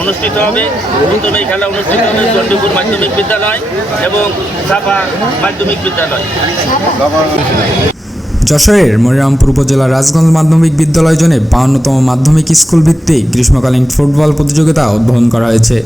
অনুষ্ঠিত হবে। প্রথমে খেলা অনুষ্ঠিত হবে চণ্ডীপুর মাধ্যমিক বিদ্যালয় এবং সাফা মাধ্যমিক বিদ্যালয়। যশোরের মনিরামপুর উপজেলার রাজগঞ্জ মাধ্যমিক বিদ্যালয় জোনে বাউন্নতম মাধ্যমিক স্কুল ভিত্তিক গ্রীষ্মকালীন ফুটবল প্রতিযোগিতা উদ্বোধন করা হয়েছে।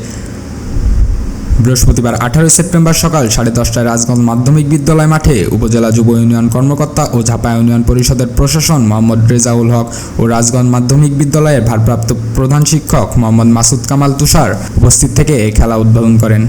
বৃহস্পতিবার আঠারোই সেপ্টেম্বর সকাল সাড়ে দশটায় রাজগঞ্জ মাধ্যমিক বিদ্যালয় মাঠে উপজেলা যুব ইউনিয়ন কর্মকর্তা ও ঝাপা ইউনিয়ন পরিষদের প্রশাসন মোহাম্মদ রেজাউল হক ও রাজগঞ্জ মাধ্যমিক বিদ্যালয়ের ভারপ্রাপ্ত প্রধান শিক্ষক মোহাম্মদ মাসুদ কামাল তুষার উপস্থিত থেকে এই খেলা উদ্বোধন করেন।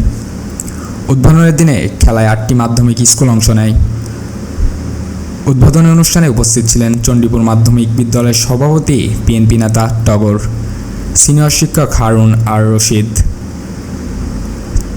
উদ্বোধনের দিনে খেলায় আটটি মাধ্যমিক স্কুল অংশ নেয়। উদ্বোধনী অনুষ্ঠানে উপস্থিত ছিলেন চণ্ডীপুর মাধ্যমিক বিদ্যালয়ের সভাপতি পিএনপি নেতা টগর, সিনিয়র শিক্ষক হারুন আর রশিদ।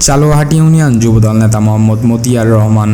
চালুয়াহাটি ইউনিয়ন যুবদল নেতা মোহাম্মদ মতিয়ার রহমান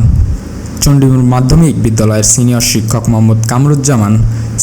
চণ্ডীপুর মাধ্যমিক বিদ্যালয়ের সিনিয়র শিক্ষক মোহাম্মদ কামরুজ্জামান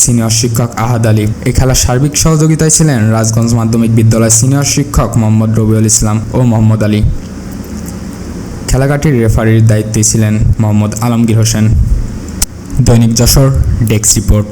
সিনিয়র শিক্ষক আহাদ আলী। এ খেলার সার্বিক সহযোগিতায় ছিলেন রাজগঞ্জ মাধ্যমিক বিদ্যালয়ের সিনিয়র শিক্ষক মোহাম্মদ রবিউল ইসলাম ও মোহাম্মদ আলী। খেলাঘাটির রেফারির দায়িত্বে ছিলেন মোহাম্মদ আলমগীর হোসেন। দৈনিক যশোর ডেক্স রিপোর্ট।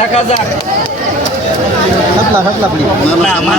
দেখা যাক। ครับหลับครับหลับเราหลีบ Lama,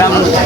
lama.